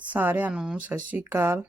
ਸਾਰਿਆਂ ਨੂੰ ਸਤਿ ਸ਼੍ਰੀ ਅਕਾਲ।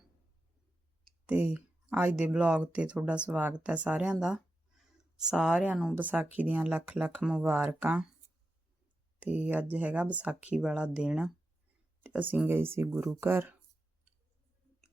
ਤੇ ਅੱਜ ਦੇ ਬਲੌਗ ਤੇ ਤੁਹਾਡਾ ਸਵਾਗਤ ਹੈ ਸਾਰਿਆਂ ਦਾ। ਸਾਰਿਆਂ ਨੂੰ ਵਿਸਾਖੀ ਦੀਆਂ ਲੱਖ ਲੱਖ ਮੁਬਾਰਕਾਂ। ਤੇ ਅੱਜ ਹੈਗਾ ਵਿਸਾਖੀ ਵਾਲਾ ਦਿਨ। ਤੇ ਅਸੀਂ ਗਏ ਸੀ ਗੁਰੂ ਘਰ।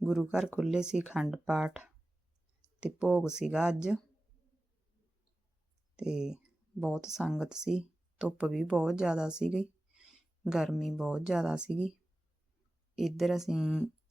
ਗੁਰੂ ਘਰ ਖੁੱਲੇ ਸੀ ਖੰਡ ਪਾਠ। ਤੇ ਭੋਗ ਸੀਗਾ ਅੱਜ। ਤੇ ਬਹੁਤ ਸੰਗਤ ਸੀ। ਧੁੱਪ ਵੀ ਬਹੁਤ ਜ਼ਿਆਦਾ ਸੀਗੀ। ਗਰਮੀ ਬਹੁਤ ਜ਼ਿਆਦਾ ਸੀਗੀ। ਇੱਧਰ ਅਸੀਂ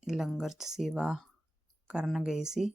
ਲੰਗਰ 'ਚ ਸੇਵਾ ਕਰਨ ਗਏ ਸੀ।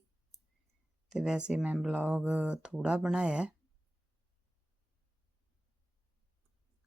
ਅਤੇ ਵੈਸੇ ਮੈਂ ਬਲੌਗ ਥੋੜ੍ਹਾ ਬਣਾਇਆ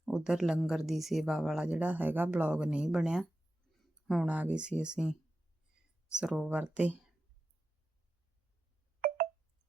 ਉਧਰ ਲੰਗਰ ਦੀ ਸੇਵਾ ਵਾਲਾ ਜਿਹੜਾ ਹੈਗਾ ਬਲੌਗ ਨਹੀਂ ਬਣਿਆ। ਹੁਣ ਆ ਗਏ ਸੀ ਅਸੀਂ ਸਰੋਵਰ ਤੇ।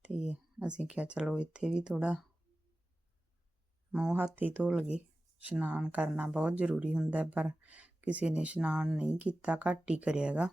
ਤੇ ਅਸੀਂ ਕਿਹਾ ਚਲੋ ਇੱਥੇ ਵੀ ਥੋੜਾ ਮੂੰਹ ਹੱਥ ਹੀ ਧੋ ਲਗੇ ਇਸ਼ਨਾਨ ਕਰਨਾ ਬਹੁਤ ਜ਼ਰੂਰੀ ਹੁੰਦਾ ਪਰ ਕਿਸੇ ਨੇ ਇਸ਼ਨਾਨ ਨਹੀਂ ਕੀਤਾ, ਘੱਟ ਹੀ ਕਰਿਆਗਾ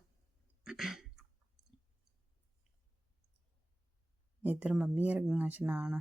ਇੱਧਰ ਮੰਮੀ ਵਰਗੀਆਂ ਇਸ਼ਨਾਨ,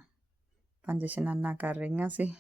ਪੰਜ ਇਸ਼ਨਾਨਾਂ ਕਰ ਰਹੀਆਂ ਸੀ।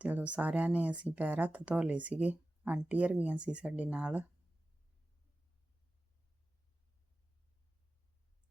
ਚਲੋ ਸਾਰਿਆਂ ਨੇ ਅਸੀਂ ਪੈਰ ਹੱਥ ਧੋ ਲਏ ਸੀਗੇ, ਆਂਟੀ ਵਰਗੀਆਂ ਸੀ ਸਾਡੇ ਨਾਲ।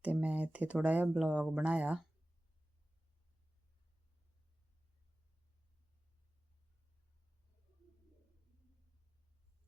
ਤੇ ਮੈਂ ਇੱਥੇ ਥੋੜਾ ਜਿਹਾ ਬਲੌਗ ਬਣਾਇਆ।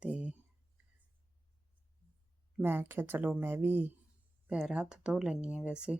ਤੇ ਮੈਂ ਆਖਿਆ ਚਲੋ ਮੈਂ ਵੀ ਪੈਰ ਹੱਥ ਧੋ ਲੈਣੀ ਆ ਵੈਸੇ।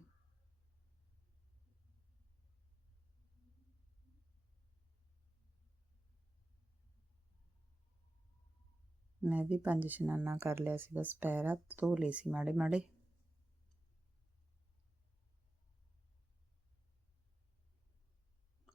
ਮੈਂ ਵੀ ਪੰਜ ਇਸ਼ਨਾਨਾਂ ਕਰ ਲਿਆ ਸੀ, ਬਸ ਪੈਰ ਹੱਥ ਧੋ ਲਏ ਸੀ ਮਾੜੇ ਮਾੜੇ।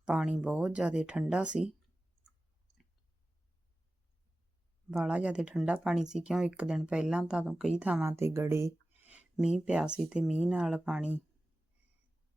ਪਾਣੀ ਬਹੁਤ ਜ਼ਿਆਦਾ ਠੰਡਾ ਸੀ। ਬਾਲਾ ਜ਼ਿਆਦਾ ਠੰਡਾ ਪਾਣੀ ਸੀ, ਕਿਉਂ ਇੱਕ ਦਿਨ ਪਹਿਲਾਂ ਤਾਂ ਕਈ ਥਾਵਾਂ ਤੇ ਗੜੇ ਮੀਂਹ ਪਿਆ ਸੀ ਤੇ ਮੀਂਹ ਨਾਲ ਪਾਣੀ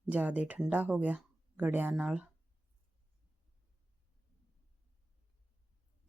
ਜ਼ਿਆਦਾ ਠੰਡਾ ਹੋ ਗਿਆ ਗੜਿਆਂ ਨਾਲ।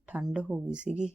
ਠੰਡ ਹੋ ਗਈ ਸੀਗੀ।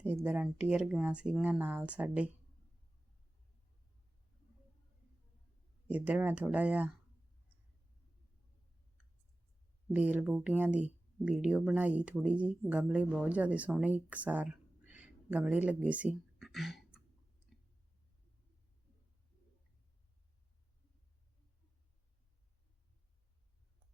ਤੇ ਇਧਰ ਆਂਟੀ ਵਰਗੀਆਂ ਸੀਗੀਆਂ ਨਾਲ ਸਾਡੇ। ਇੱਧਰ ਮੈਂ ਥੋੜਾ ਜਿਹਾ ਬੇਲ ਬੂਟੀਆਂ ਦੀ ਵੀਡੀਓ ਬਣਾਈ ਥੋੜੀ ਜੀ ਗਮਲੇ ਬਹੁਤ ਜ਼ਿਆਦਾ ਸੋਹਣੇ ਇਕਸਾਰ ਗਮਲੇ ਲੱਗੇ ਸੀ।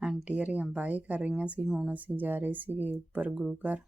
ਆਂਟੀ ਹਰੀਆਂ ਬਾਏ ਕਰ ਰਹੀਆਂ ਸੀ, ਹੁਣ ਅਸੀਂ ਜਾ ਰਹੇ ਸੀਗੇ ਉੱਪਰ ਗੁਰੂ ਘਰ।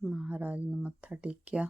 ਮਹਾਰਾਜ ਨੂੰ ਮੱਥਾ ਟੇਕਿਆ।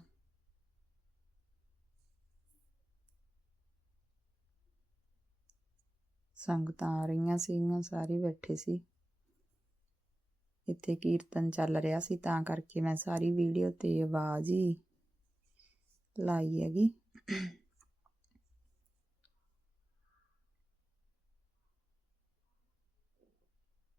ਸੰਗਤਾਂ ਆ ਰਹੀਆਂ ਸੀਗੀਆਂ, ਸਾਰੇ ਬੈਠੇ ਸੀ। ਇੱਥੇ ਕੀਰਤਨ ਚੱਲ ਰਿਹਾ ਸੀ, ਤਾਂ ਕਰਕੇ ਮੈਂ ਸਾਰੀ ਵੀਡੀਓ ਤੇ ਆਵਾਜ਼ ਹੀ ਲਾਈ ਹੈਗੀ।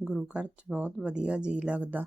ਗੁਰੂ ਘਰ ਚ ਬਹੁਤ ਵਧੀਆ ਜੀ ਲੱਗਦਾ।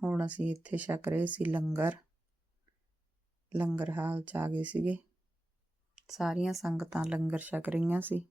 ਹੁਣ ਅਸੀਂ ਇੱਥੇ ਛਕ ਰਹੇ ਸੀ ਲੰਗਰ। ਲੰਗਰ ਹਾਲ ਚ ਆ ਗਏ ਸੀਗੇ। ਸਾਰੀਆਂ ਸੰਗਤਾਂ ਲੰਗਰ ਛਕ ਰਹੀਆਂ ਸੀ।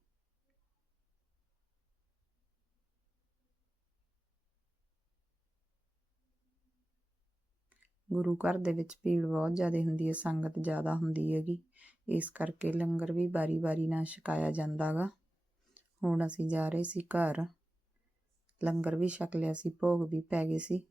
ਗੁਰੂ ਘਰ ਦੇ ਵਿੱਚ ਭੀੜ ਬਹੁਤ ਜ਼ਿਆਦਾ ਹੁੰਦੀ ਹੈ, ਸੰਗਤ ਜ਼ਿਆਦਾ ਹੁੰਦੀ ਹੈਗੀ। ਇਸ ਕਰਕੇ ਲੰਗਰ ਵੀ ਵਾਰੀ-ਵਾਰੀ ਨਾਲ ਛਕਾਇਆ ਜਾਂਦਾ ਗਾ। ਹੁਣ ਅਸੀਂ ਜਾ ਰਹੇ ਸੀ ਘਰ। ਲੰਗਰ ਵੀ ਛਕ ਲਿਆ ਸੀ, ਭੋਗ ਵੀ ਪੈ ਗਏ ਸੀ।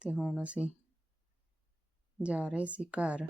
ਤੇ ਹੁਣ ਅਸੀਂ ਜਾ ਰਹੇ ਸੀ ਘਰ।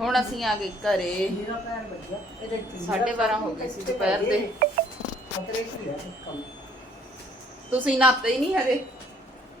ਹੁਣ ਅਸੀਂ ਆ ਗਏ ਘਰੇ। 12:30 ਹੋ ਗਏ ਸੀ ਦੁਪਹਿਰ ਦੇ। ਤੁਸੀਂ ਨਾਤੇ ਹੀ ਨਹੀਂ ਹੈਗੇ।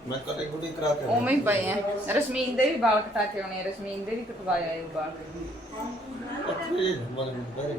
ਮੈਂ ਕਦੇ ਕੁੜੀ ਕਰਾ ਕੇ ਉਵੇਂ ਹੀ ਪਏ ਆ। ਰਸ਼ਮੀਨ ਦੇ ਵੀ ਵਾਲ ਕਟਾ ਕੇ ਆਉਣੇ ਆ। ਰਸ਼ਮੀਨ ਦੇ ਵੀ ਕਟਵਾਇਆ ਇਹ ਵਾਲ ਮਨ ਬਰੇ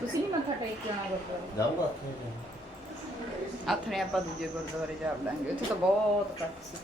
ਤੁਸੀਂ ਨਹੀਂ ਮੱਥਾ ਟੇਕ ਕੇ ਆਉਣਾ ਗੁਰਦੁਆਰੇ? ਜਾਊਗਾ ਅੱਥੇ ਆਥਣੇ ਆਪਾਂ ਦੂਜੇ ਗੁਰਦੁਆਰੇ ਜਾ ਵੜਾਂਗੇ। ਉੱਥੇ ਤਾਂ ਬਹੁਤ ਘੱਟ ਸੀ।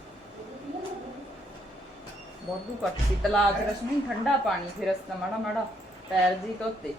ਬਹੁਤ ਘੱਟ ਸੀ। ਤਲਾਅ ਚ ਰਸ਼ਮੀਨ ਠੰਡਾ ਪਾਣੀ ਫਿਰ ਅਸਤਾ ਮਾੜਾ ਮਾੜਾ ਪੈਰ ਜੀ ਧੋਤੇ।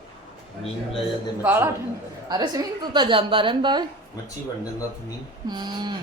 ਨੀਂਦ ਲੈ ਜਾਂਦੇ ਮੱਛੀ ਬਾਲਾ ਬਣ ਜਾਂਦਾ। ਠੰਡਾ ਰਸ਼ਮੀਨ ਤੂੰ ਤਾਂ ਜਾਂਦਾ ਰਹਿੰਦਾ ਵੇ। ਮੱਛੀ ਬਣ ਜਾਂਦਾ ਤੁਸੀਂ ਹੂੰ।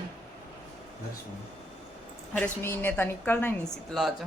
ਦਰਸ਼ਨ ਰਸ਼ਮੀਨ ਨੇ ਤਾਂ ਨਿਕਲਣਾ ਹੀ ਨਹੀਂ ਸੀ ਤਲਾਅ ਚੋਂ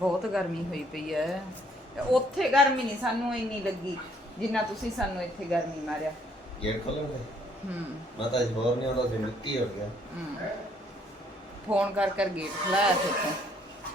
ਬਹੁਤ ਗਰਮੀ ਹੋਈ ਪਈ ਹੈ ਤੇ ਉੱਥੇ ਗਰਮੀ ਨਹੀਂ ਸਾਨੂੰ ਇੰਨੀ ਲੱਗੀ ਜਿੰਨਾ ਤੁਸੀਂ ਸਾਨੂੰ ਇੱਥੇ ਗਰਮੀ ਮਾਰਿਆ ਗੇਟ ਖੋਲ੍ਹਣ ਦੇ ਹੂੰ ਮੈਂ ਤਾਂ ਹੋਰ ਨਹੀਂ ਆਉਂਦਾ ਸੀ ਮਿੱਟੀ ਹੋ ਗਿਆ ਹੂੰ ਫੋਨ ਕਰ ਕਰ ਗੇਟ ਖਲਾਇਆ ਤੇ ਉੱਥੋਂ।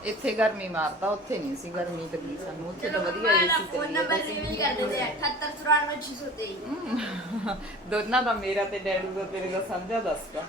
ਇੱਥੇ ਗਰਮੀ ਮਾਰਦਾ ਉੱਥੇ ਨਹੀਂ ਸੀ ਗਰਮੀ ਲੱਗੀ ਸਾਨੂੰ ਉੱਥੇ ਤਾਂ ਵਧੀਆ ਏਸੀ फोन ਚੱਲੀ नंबर रिवील कर देते हैं अठहत्तर चौरानवे छह सौ तेईस ਦੋਨਾਂ ਦਾ ਮੇਰਾ ਤੇ ਡੈਡੂ ਦਾ ਤੇਰੇ ਦਾ ਸਮਝਾ ਦੱਸਦਾ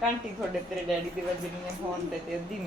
ਘੰਟੀ ਫੋਨ ਤੇ ਤੇ ਅੱਧੀ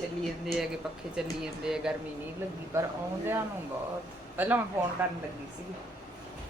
ਚੱਲੀ ਜਾਂਦੇ ਹੈਗੇ ਪੱਖੇ ਚੱਲੀ ਜਾਂਦੇ ਆ ਗਰਮੀ ਨਹੀਂ ਲੱਗੀ ਪਰ ਆਉਂਦਿਆਂ ਨੂੰ ਬਹੁਤ। ਪਹਿਲਾਂ ਮੈਂ ਫੋਨ ਕਰਨ ਲੱਗੀ ਸੀ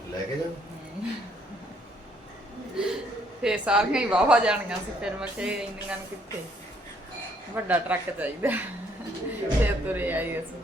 ਲੈ ਕੇ ਜਾ ਤੇ ਸਾਰੀਆਂ ਹੀ ਵਾਵਾ ਜਾਣੀਆਂ ਸੀ, ਫਿਰ ਮੈਂ ਕਿਹਾ ਇੰਨੀਆਂ ਨੂੰ ਕਿੱਥੇ? ਵੱਡਾ ਟਰੱਕ ਚਾਹੀਦਾ। ਤੇ ਤੁਰੇ ਆਏ ਅਸੀਂ।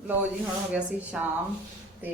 ਲੋ ਜੀ, ਹੁਣ ਹੋ ਗਿਆ ਸੀ ਸ਼ਾਮ ਤੇ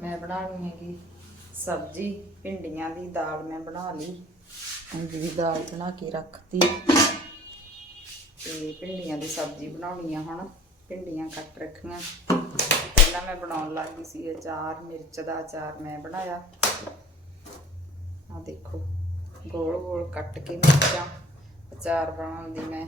ਮੈਂ ਬਣਾਉਣੀ ਹੈਗੀ ਸਬਜ਼ੀ, ਭਿੰਡੀਆਂ ਦੀ ਦਾਲ ਮੈਂ ਬਣਾ ਲਈ। ਭਿੰਡੀ ਦੀ ਦਾਲ ਬਣਾ ਕੇ ਰੱਖਤੀ। ਤੇ ਭਿੰਡੀਆਂ ਦੀ ਸਬਜ਼ੀ ਬਣਾਉਣੀ ਆ ਹੁਣ। ਭਿੰਡੀਆਂ ਕੱਟ ਰੱਖੀਆਂ। ਮੈਂ ਬਣਾਉਣ ਲੱਗੀ ਸੀ ਅਚਾਰ, ਮਿਰਚ ਦਾ ਅਚਾਰ ਮੈਂ ਬਣਾਇਆ। ਆ ਦੇਖੋ, ਗੋਲ ਗੋਲ ਕੱਟ ਕੇ ਮਿਰਚਾਂ। ਅਚਾਰ ਬਣਾਉਣ ਦੀ ਮੈਂ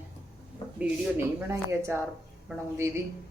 ਵੀਡੀਓ ਨਹੀਂ ਬਣਾਈ ਅਚਾਰ ਬਣਾਉਂਦੀ ਦੀ।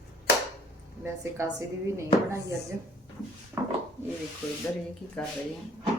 ਵੈਸੇ ਕਾਸੇ ਦੀ ਵੀ ਨਹੀਂ ਬਣਾਈ ਅੱਜ। ਇਹ ਦੇਖੋ ਇੱਧਰ ਇਹ ਕੀ ਕਰ ਰਹੇ ਆ।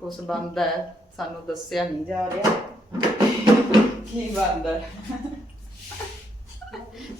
ਕੁਛ ਬੰਦਾ ਹੈ, ਸਾਨੂੰ ਦੱਸਿਆ ਨਹੀਂ ਜਾ ਰਿਹਾ। ਕੀ ਬੰਦਾ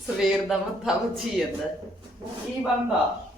ਸਵੇਰ ਦਾ ਮੱਥਾ ਵੱਜੀ ਜਾਂਦਾ ਕੀ ਬੰਦਾ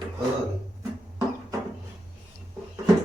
ਪਤਾ ਨਹੀਂ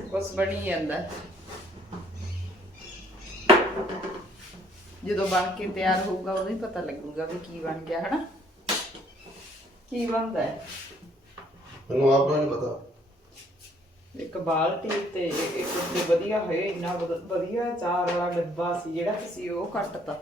ਕੁਛ ਬਣੀ ਜਾਂਦਾ। ਜਦੋਂ ਬਣ ਕੇ ਤਿਆਰ ਹੋਊਗਾ ਉਦੋਂ ਹੀ ਪਤਾ ਲੱਗੂਗਾ ਵੀ ਕੀ ਬਣ ਗਿਆ ਹਨਾ? ਕੀ ਬਣਦਾ ਹੈ? ਮੈਨੂੰ ਆਪ ਨੂੰ ਨਹੀਂ ਪਤਾ। ਇੱਕ ਬਾਲਟੀ ਤੇ ਇੱਕ ਉੱਤੇ ਵਧੀਆ ਹੈ ਇੰਨਾ ਵਧ- ਵਧੀਆ ਚਾਰ ਵਾਲਾ ਡੱਬਾ ਸੀ ਜਿਹੜਾ ਤੁਸੀਂ ਉਹ ਕੱਟਤਾ।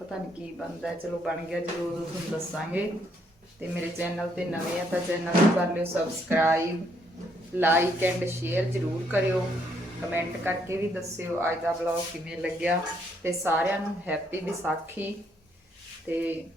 ਪਤਾ ਨਹੀਂ ਕੀ ਬਣਦਾ ਹੈ। ਚਲੋ ਬਣ ਗਿਆ ਜਰੂਰ ਤੁਹਾਨੂੰ ਦੱਸਾਂਗੇ। ਤੇ ਮੇਰੇ ਚੈਨਲ ਤੇ ਨਵੇਂ ਆ ਤਾਂ ਚੈਨਲ ਨੂੰ ਕਰ ਲਿਓ ਸਬਸਕ੍ਰਾਈਬ ਲਾਈਕ ਐਂਡ ਸ਼ੇਅਰ ਜਰੂਰ ਕਰਿਓ। ਕਮੈਂਟ ਕਰਕੇ ਵੀ ਦੱਸਿਓ ਅੱਜ ਦਾ ਵਲੌਗ ਕਿਵੇਂ ਲੱਗਿਆ। ਤੇ ਸਾਰਿਆਂ ਨੂੰ ਹੈਪੀ ਵਿਸਾਖੀ। ਤੇ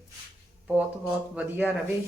ਬਹੁਤ ਬਹੁਤ ਵਧੀਆ ਰਵੇ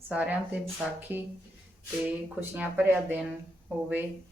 ਸਾਰਿਆਂ ਤੇ ਵਿਸਾਖੀ। ਤੇ ਖੁਸ਼ੀਆਂ ਭਰਿਆ ਦਿਨ ਹੋਵੇ।